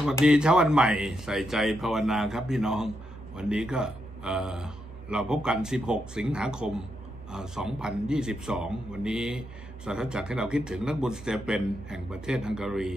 สวัสดีเช้าวันใหม่ใส่ใจภาวนาครับพี่น้อง วันนี้ก็เเราพบกัน 16 สิงหาคม 2022 วันนี้สาธจักรให้เราคิดถึงนักบุญสเตเปนแห่งประเทศฮังการี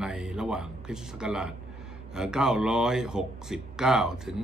ในระหว่างคริสตศักราช 969 ถึง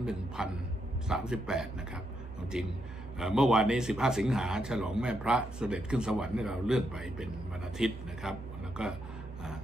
1038 นะครับจริงเเมื่อวานนี้ 15 สิงหาฉลองแม่พระเสด็จขึ้นสวรรค์ให้เราเลื่อนไปเป็นวันอาทิตย์นะครับ แล้วก็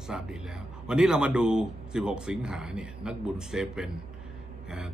ทราบดีแล้ว วันนี้เรามาดู 16 สิงหาเนี่ยนักบุญสเตเปน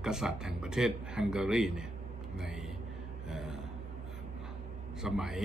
กษัตริย์แห่งประเทศฮังการีเนี่ยในสมัย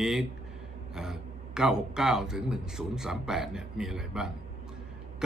969 ถึง 1038 เนี่ยมีอะไรบ้าง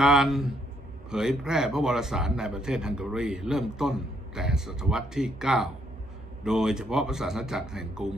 การเผยแพร่พระวรสารในประเทศฮังการีเริ่มต้นแต่ศตวรรษที่ 9 โดยเฉพาะพระศาสนาจักรแห่งกรุง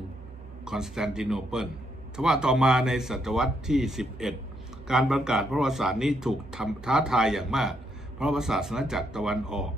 คอนสแตนติโนเปิลทว่าต่อมาในศตวรรษที่ 11 การประกาศพระวรสารนี้ถูกทำท้าทายอย่างมาก เพราะพระศาสนาจักรตะวันออก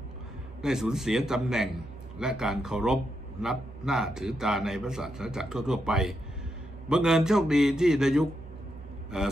ได้สูญเสียตำแหน่งและการเคารพนับหน้าถือตาในพระศาสนาจักรทั่ว ๆ ไปบังเอิญโชคดีที่ในยุค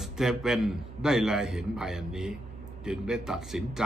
สเตเปนได้แลเห็นภัยอันนี้ จึงได้ตัดสินใจ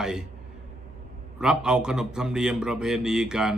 รับเอาขนบธรรมเนียมประเพณีการ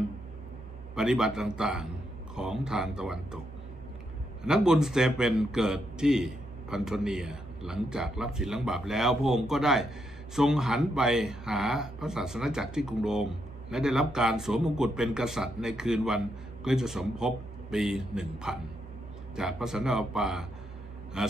ปฏิบัติต่างๆของทางตะวันตก นักบุญสเตเฟนเกิดที่พันโนเนีย หลังจากรับศีลล้างบาปแล้ว พระองค์ก็ได้ทรงหันไปหาพระศาสนจักรที่กรุงโรม และได้รับการสวมมงกุฎเป็นกษัตริย์ในคืนวันคริสตสมภพปี 1000 จากพระสันตะปาปา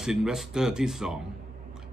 ซิลเวสเตอร์ที่สอง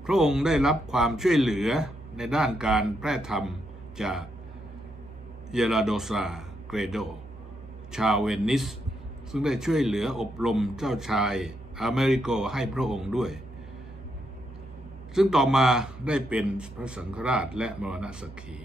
พระองค์ได้รับความช่วยเหลือในด้านการแพร่ธรรมจากเยลาโดซาเกรโด ชาวเวนิส ซึ่งได้ช่วยเหลืออบรมเจ้าชายอเมริโกให้พระองค์ด้วย ซึ่งต่อมาได้เป็นพระสังฆราชและมรณสกขี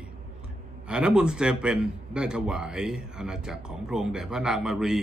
อาณบุญสเตเปนได้ถวายอาณาจักรของพระองค์แด่พระนางมารี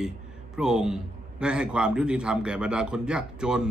พระองค์ได้ให้ความยุติธรรมแก่บรรดาคนยากจน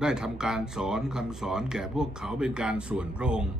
ได้ทำการสอนคำสอนแก่พวกเขาเป็นการส่วนพระองค์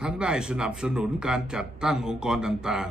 ทั้งได้สนับสนุนการจัดตั้งองค์กรต่าง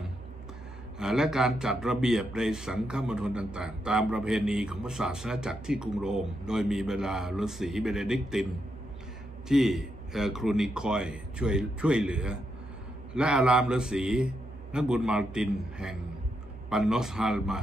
ๆ และการจัดระเบียบในสังฆมณฑลต่างๆ ตามประเพณีของพระศาสนาจักรที่กรุงโรม โดยมีเวลาฤาษีเบเนดิกตินที่ ครูนิคอยช่วยช่วยเหลือ และอารามฤาษีนักบุญมาร์ตินแห่งปันโนสฮาลมา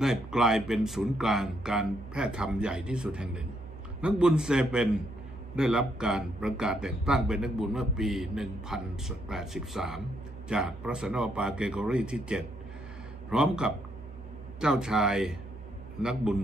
ได้กลายเป็นศูนย์กลางการแพร่ธรรมใหญ่ที่สุดแห่งหนึ่ง นักบุญเซเปนได้รับการประกาศแต่งตั้งเป็นนักบุญเมื่อปี 1083 จากพระสนตะปาเกโกรีที่ 7 พร้อมกับเจ้าชายนักบุญ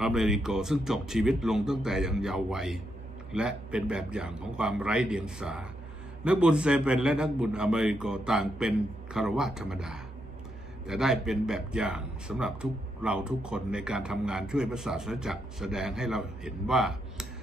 อเมริโกซึ่งจบชีวิตลงตั้งแต่ยังเยาว์วัย และเป็นแบบอย่างของความไร้เดียงสา นักบุญเซเปนและนักบุญอเมริกต่างเป็นคารวะธรรมดา แต่ได้เป็นแบบอย่างสำหรับทุกเราทุกคนในการทำงานช่วยพระศาสนาจักรแสดงให้เราเห็นว่า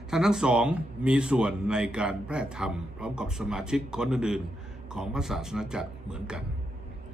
ท่านทั้งสองมีส่วนในการแพร่ธรรม พร้อมกับสมาชิกคนอื่นๆของพระศาสนาจักรเหมือนกัน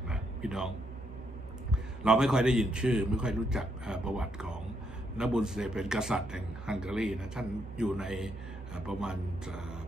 นะพี่น้อง เราไม่ค่อยได้ยินชื่อ ไม่ค่อยรู้จักประวัติของ นบุญเซเป็นกษัตริย์แห่งฮังการีนะท่านอยู่ในประมาณ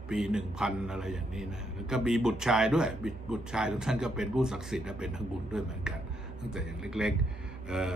ปีหนึ่งพันอะไรอย่างนี้นะแล้วก็มีบุตรชายด้วยบุตรชายทุกท่านก็เป็นผู้ศักดิ์สิทธิ์และเป็นทั้งบุญด้วยเหมือนกัน ตั้งแต่อย่างเล็ก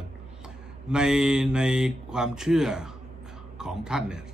ๆในในความเชื่อของท่านเนี่ย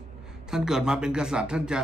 ท่านเกิดมาเป็นกษัตริย์ท่านจะ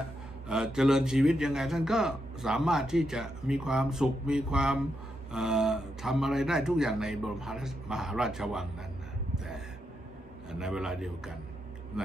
เอ่อเจริญชีวิตยังไง ท่านก็สามารถที่จะมีความสุขมีความเอ่อทำอะไรได้ทุกอย่างในบรมมหาราชวังนั้น ในเวลาเดียวกัน ใน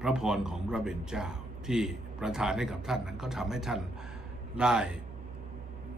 พระพรของพระเบญเจ้าที่ประทานให้กับท่านนั้นก็ทำให้ท่านได้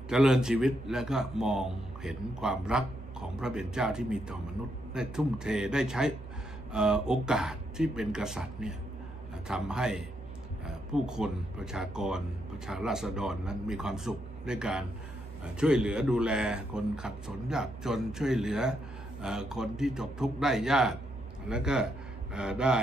เจริญชีวิตและก็มองเห็นความรักของพระเบญเจ้าที่มีต่อมนุษย์ ได้ทุ่มเทได้ใช้โอกาสที่เป็นกษัตริย์เนี่ยทำให้ผู้คนประชากรประชาราษฎรนั้นมีความสุขด้วยการช่วยเหลือดูแลคนขัดสนยากจนช่วยเหลือเอ่อคนที่ตกทุกข์ได้ยาก แล้วก็ได้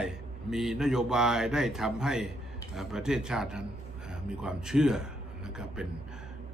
มีนโยบายได้ทำให้ประเทศชาตินั้นมีความเชื่อแล้วก็เป็น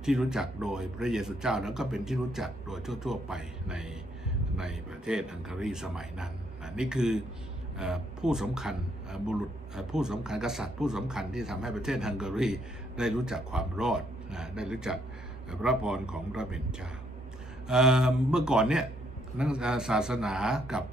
ที่รู้จักโดยพระเยซูเจ้าแล้วก็เป็นที่รู้จักโดยทั่ว ๆ ไปในในประเทศฮังการีสมัยนั้นนะนี่คืออผู้สำคัญบุรุษผู้สำคัญกษัตริย์ ผู้สำคัญที่ทำให้ประเทศฮังการีได้รู้จักความรอดนะได้รู้จักพระพรของพระเบญจาเอ่อเมื่อก่อนเนี่ยนักศาสนากับ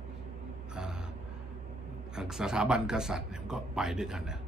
สถาบันกษัตริย์เนี่ยมันก็ไปด้วยกันนะ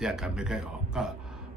แยกกันไม่ค่อยออกก็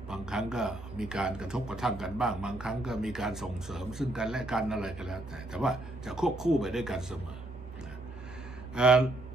บางครั้งก็มีการกระทบกระทั่งกันบ้าง บางครั้งก็มีการส่งเสริมซึ่งกันและกันอะไรก็แล้วแต่แต่ว่าจะควบคู่ไปด้วยกันเสมอ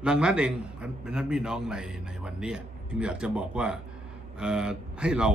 ดังนั้นเองเป็นท่านพี่น้องในในวันนี้จึงอยากจะบอกว่าให้เรา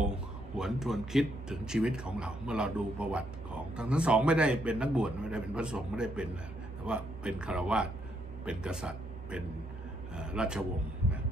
หวนทวนคิดถึงชีวิตของเรา เมื่อเราดูประวัติของทั้งทั้งสองไม่ได้เป็นนักบวชไม่ได้เป็นพระสงฆ์ไม่ได้เป็นแต่ว่าเป็นคารวาสเป็นกษัตริย์เป็น ราชวงศ์นะ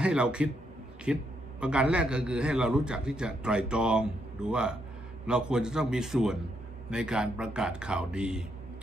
ให้เราคิดคิดประการแรกก็คือให้เรารู้จักที่จะไตรตรองดูว่าเราควรจะต้องมีส่วนในการประกาศข่าวดี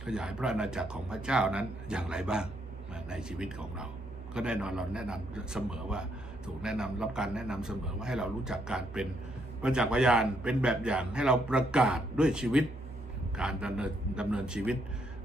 ขยายพระอาณาจักรของพระเจ้านั้นอย่างไรบ้างในชีวิตของเรา ก็แน่นอนเราแนะนำเสมอว่าถูกแนะนำรับการแนะนำเสมอว่าให้เรารู้จักการเป็นประจักษ์พยานเป็นแบบอย่างให้เราประกาศด้วยชีวิต การดำเนินดำเนินชีวิต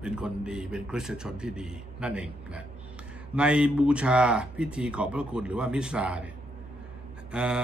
เป็นคนดีเป็นคริสเตชนที่ดีนั่นเองนะ ในบูชาพิธีขอบพระคุณหรือว่ามิสซาเนี่ย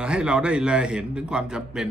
ให้เราได้แลเห็นถึงความจำเป็น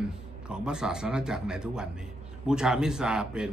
ของพระศาสนาจักรในทุกวันนี้ บูชามิสซาเป็น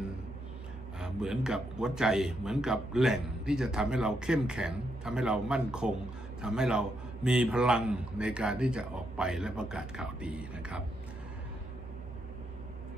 เหมือนกับหัวใจเหมือนกับแหล่งที่จะทำให้เราเข้มแข็งทำให้เรามั่นคงทำให้เรามีพลังในการที่จะออกไปและประกาศข่าวดีนะครับ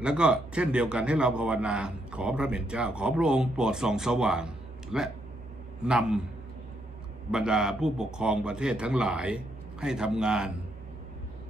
แล้วก็เช่นเดียวกันให้เราภาวนาขอพระเห็นเจ้า ขอพระองค์โปรดส่องสว่าง และนำ บรรดาผู้ปกครองประเทศทั้งหลายให้ทำงาน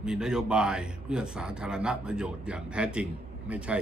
มีนโยบายเพื่อสาธารณประโยชน์อย่างแท้จริง ไม่ใช่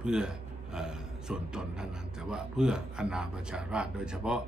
เพื่อออส่วนตนเท่านั้น แต่ว่าเพื่ออนาประชาราษฎร์โดยเฉพาะ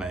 ใน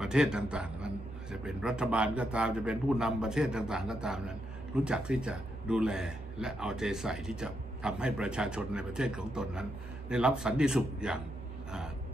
ประเทศต่างๆ นั้นจะเป็นรัฐบาลก็ตามจะเป็นผู้นำประเทศต่างๆ ก็ตามนั้น รู้จักที่จะดูแลและเอาใจใส่ที่จะทำให้ประชาชนในประเทศของตนนั้น ได้รับสันติสุขอย่าง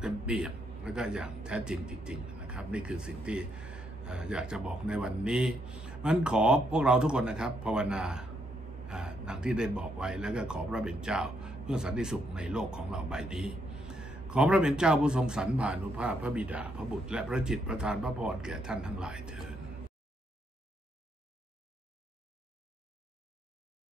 เต็มเปี่ยม และก็อย่างแท้จริงจริงๆนะครับ นี่คือสิ่งที่อยากจะบอกในวันนี้มันขอพวกเราทุกคนนะครับภาวนาดังที่ได้บอกไว้แล้วก็ขอพระเป็นเจ้า เพื่อสันติสุขในโลกของเราใบนี้ ขอพระเป็นเจ้าผู้ทรงสรรผ่านุภาพพระบิดาพระบุตร และพระจิตประทานพระพรแก่ท่านทั้งหลายเถิด